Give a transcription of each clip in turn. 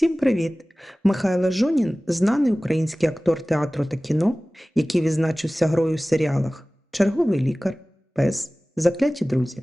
Всім привіт! Михайло Жонін знаний український актор театру та кіно, який відзначився грою в серіалах Черговий лікар, Пес, Закляті друзі.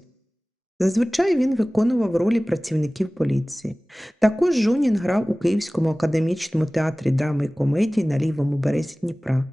Зазвичай він виконував ролі працівників поліції. Також Жонін грав у Київському академічному театрі драми і комедії на лівому березі Дніпра,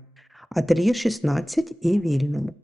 Ательє 16 і Вільному.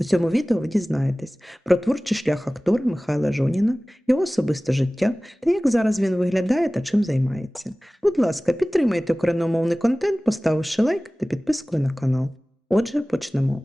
У цьому відео ви дізнаєтесь про творчий шлях актора Михайла Жоніна, його особисте життя та як зараз він виглядає та чим займається. Будь ласка, підтримайте україномовний контент, поставивши лайк та підпискою на канал. Отже, почнемо.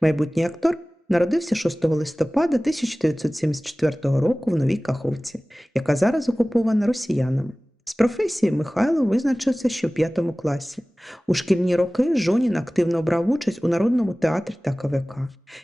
Майбутній актор народився 6 листопада 1974 року в Новій Каховці, яка зараз окупована росіянами. З професії Михайло визначився ще в п'ятому класі. У шкільні роки Жонін активно брав участь у Народному театрі та КВК.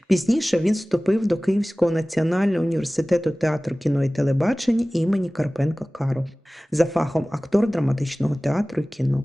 Пізніше він вступив до Київського національного університету театру кіно і телебачення імені Карпенка Каро за фахом актор драматичного театру і кіно.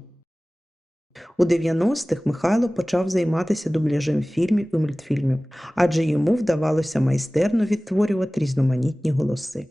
У 90-х Михайло почав займатися дубляжем фільмів і мультфільмів, адже йому вдавалося майстерно відтворювати різноманітні голоси.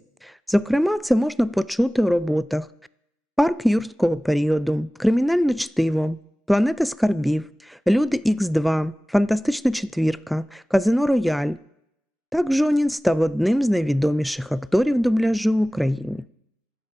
Зокрема, це можна почути у роботах Парк юрського періоду, Кримінальне чтиво, Планета скарбів, Люди Х2, Фантастична четвірка, Казино Рояль. Так Жонін став одним з найвідоміших акторів дубляжу в Україні.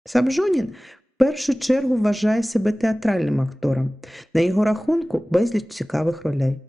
Сам Жонін в першу чергу вважає себе театральним актором. На його рахунку безліч цікавих ролей.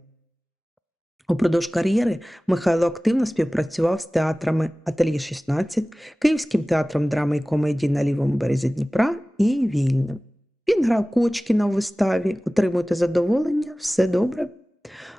Упродовж кар'єри Михайло активно співпрацював з театрами Ательє 16, Київським театром драми і комедії на лівому березі Дніпра і Вільним. Він грав Кочкіна у виставі, отримуйте задоволення, все добре.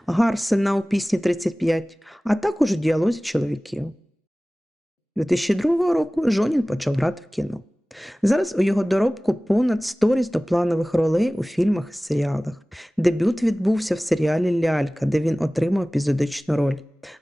Гарсена у пісні 35, а також у діалозі чоловіків. 2002 року Жонін почав грати в кіно. Зараз у його доробку понад 100 різнопланових ролей у фільмах і серіалах. Дебют відбувся в серіалі Лялька, де він отримав епізодичну роль.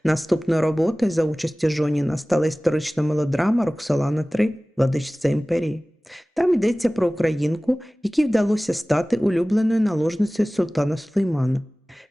Наступною роботою за участі Жоніна стала історична мелодрама Роксолана 3 Владичця імперії. Там йдеться про українку, якій вдалося стати улюбленою наложницею султана Сулеймана.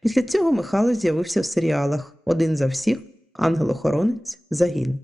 Після цього Михайло з'явився в серіалах Один за всіх, Ангел-охоронець, Загін.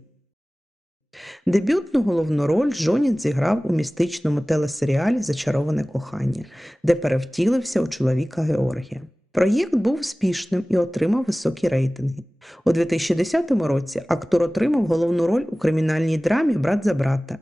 Дебютну головну роль Жонін зіграв у містичному телесеріалі Зачароване кохання, де перевтілився у чоловіка Георгія. Проєкт був успішним і отримав високі рейтинги. У 2010 році актор отримав головну роль у кримінальній драмі Брат за брата.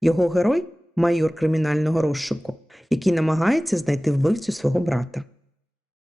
Його герой майор кримінального розшуку, який намагається знайти вбивцю свого брата.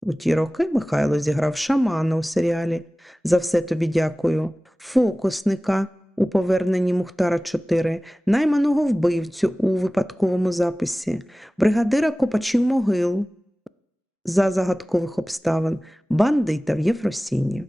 У ті роки Михайло зіграв шамана у серіалі За все тобі дякую, фокусника у поверненні Мухтара 4, найманого вбивцю у випадковому записі, бригадира копачів могил за загадкових обставин, бандита в Єфросіні.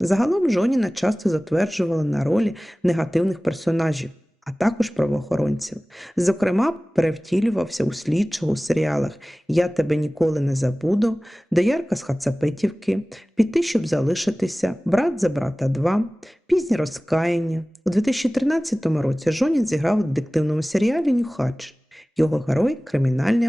Загалом Жоніна часто затверджували на ролі негативних персонажів, а також правоохоронців. Зокрема, перевтілювався у слідчого у серіалах Я тебе ніколи не забуду, Доярка з Хацапетівки, Піти, щоб залишитися, Брат за брата 2, Пізні розкаяння. У 2013 році Жонін зіграв у детективному серіалі Нюхач. Його герой кримінальний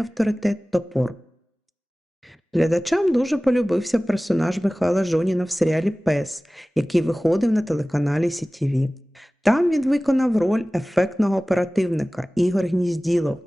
авторитет Топор. Глядачам дуже полюбився персонаж Михайла Жоніна в серіалі Пес, який виходив на телеканалі СІТІВІ. Там він виконав роль ефектного оперативника Ігор Гнізділов,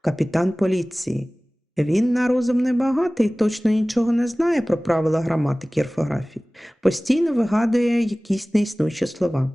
капітан поліції. Він на розум небагатий точно нічого не знає про правила граматики орфографії, постійно вигадує якісь неіснуючі слова.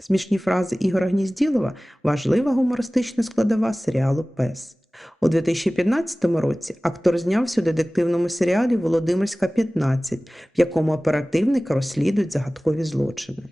Смішні фрази Ігора Гнізділова важлива гумористична складова серіалу Пес. У 2015 році актор знявся у детективному серіалі Володимирська 15, в якому оперативника розслідують загадкові злочини.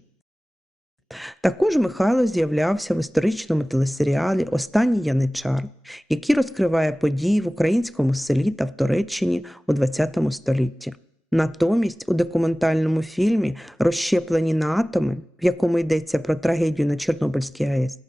Також Михайло з'являвся в історичному телесеріалі Останній яничар, який розкриває події в українському селі та в Туреччині у ХХ столітті. Натомість у документальному фільмі Розщеплені на атоми, в якому йдеться про трагедію на Чорнобильській АЕС,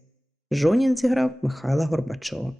Жонін зіграв Михайла Горбачова.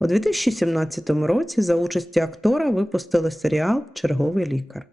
У 2017 році за участі актора випустили серіал Черговий лікар.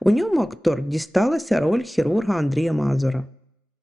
У ньому актор дісталася роль хірурга Андрія Мазура.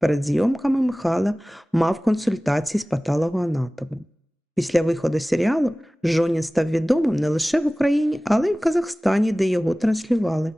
Перед зйомками Михайло мав консультації з патологоанатомом. Після виходу серіалу Жонін став відомим не лише в Україні, але й в Казахстані, де його транслювали.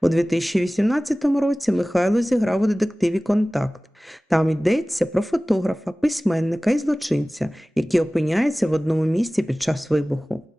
У 2018 році Михайло зіграв у детективі Контакт. Там йдеться про фотографа, письменника і злочинця, які опиняються в одному місці під час вибуху.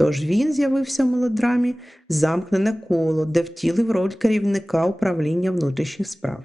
Тож він з'явився в мелодрамі Замкнене коло, де втілив роль керівника управління внутрішніх справ.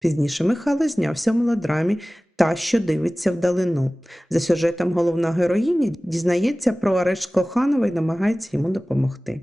Пізніше Михайло знявся в мелодрамі Та, що дивиться вдалину. За сюжетом головна героїня дізнається про арешт Коханова і намагається йому допомогти.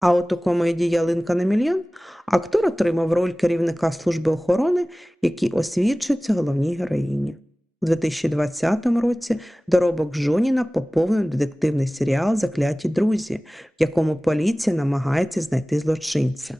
А от у комедії Ялинка на мільйон актор отримав роль керівника служби охорони, який освідчується головній героїні. У 2020 році доробок Жоніна поповнив детективний серіал Закляті друзі, в якому поліція намагається знайти злочинця.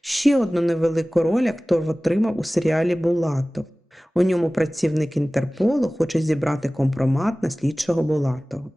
Ще одну невелику роль актор отримав у серіалі Булатов. У ньому працівник Інтерполу хоче зібрати компромат на слідчого Булатова.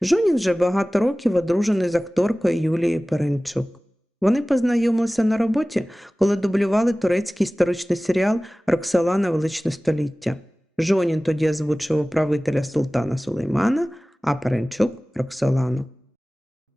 Жонін вже багато років одружений з акторкою Юлією Перенчук. Вони познайомилися на роботі, коли дублювали турецький історичний серіал Роксолана Величне століття. Жонін тоді озвучував правителя султана Сулеймана, а Паренчук Роксолану.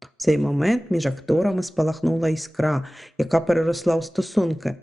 В цей момент між акторами спалахнула іскра, яка переросла у стосунки.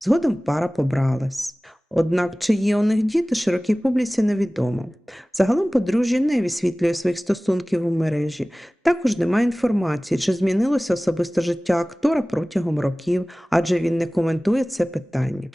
Згодом пара побралась. Однак, чи є у них діти, широкій публіці невідомо. Загалом подружжя не висвітлює своїх стосунків у мережі. Також немає інформації, чи змінилося особисте життя актора протягом років, адже він не коментує це питання.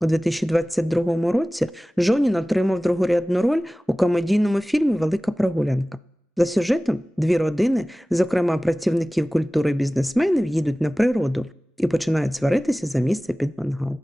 У 2022 році Жонін отримав другорядну роль у комедійному фільмі Велика прогулянка. За сюжетом дві родини, зокрема працівників культури і бізнесменів, їдуть на природу і починають сваритися за місце під мангал.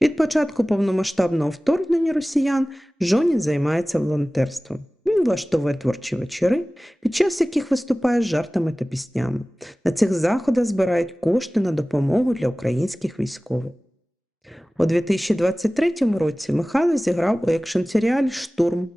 Від початку повномасштабного вторгнення росіян Жонін займається волонтерством. Він влаштовує творчі вечори, під час яких виступає з жартами та піснями. На цих заходах збирають кошти на допомогу для українських військових. У 2023 році Михайло зіграв у екшн-серіалі Штурм,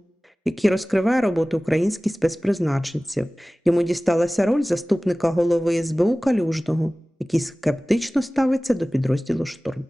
який розкриває роботу українських спецпризначенців. Йому дісталася роль заступника голови СБУ Калюжного, який скептично ставиться до підрозділу Штурм.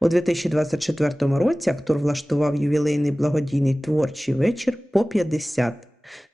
У 2024 році актор влаштував ювілейний благодійний творчий вечір по 50.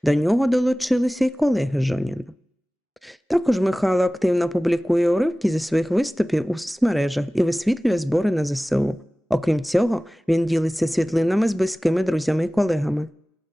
До нього долучилися й колеги Жоніна. Також Михайло активно публікує уривки зі своїх виступів у соцмережах і висвітлює збори на ЗСУ. Окрім цього, він ділиться світлинами з близькими друзями і колегами.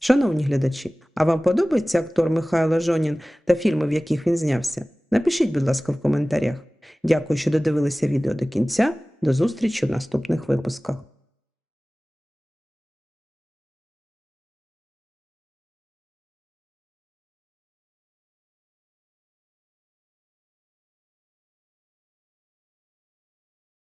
Шановні глядачі, а вам подобається актор Михайло Жонін та фільми, в яких він знявся? Напишіть, будь ласка, в коментарях. Дякую, що додивилися відео до кінця. До зустрічі в наступних випусках.